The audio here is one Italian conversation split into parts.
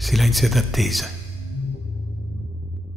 silenzio d'attesa.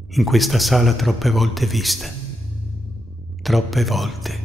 In questa sala troppe volte vista, troppe volte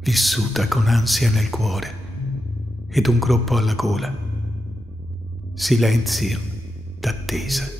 vissuta con ansia nel cuore ed un groppo alla gola. Silenzio d'attesa.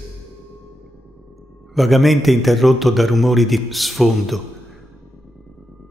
Vagamente interrotto da rumori di sfondo,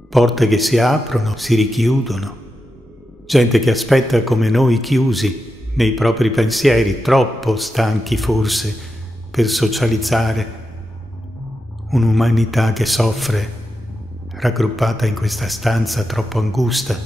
porte che si aprono, si richiudono, gente che aspetta come noi chiusi nei propri pensieri, troppo stanchi forse per socializzare, un'umanità che soffre, raggruppata in questa stanza troppo angusta,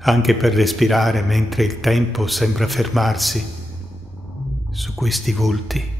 anche per respirare mentre il tempo sembra fermarsi su questi volti,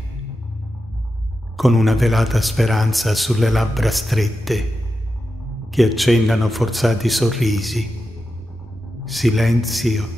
con una velata speranza sulle labbra strette che accennano forzati sorrisi, silenzio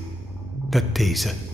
d'attesa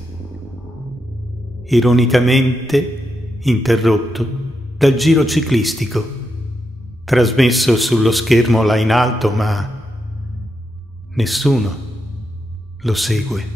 ironicamente interrotto dal giro ciclistico, trasmesso sullo schermo là in alto, ma nessuno lo segue.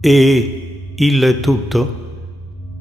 E il tutto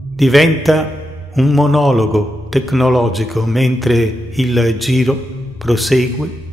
diventa un monologo tecnologico mentre il giro prosegue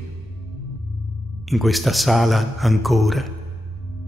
in questa sala ancora.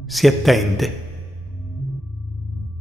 Si attende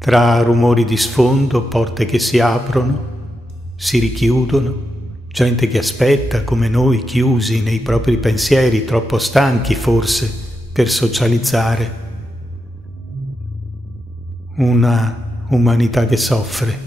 tra rumori di sfondo, porte che si aprono, si richiudono, gente che aspetta come noi chiusi nei propri pensieri, troppo stanchi forse per socializzare, una umanità che soffre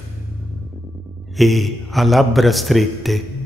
e a labbra strette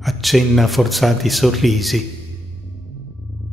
accenna forzati sorrisi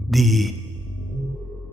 di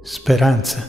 speranza.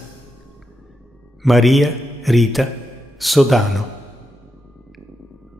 Maria Rita Sodano.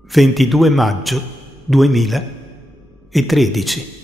22 maggio 2013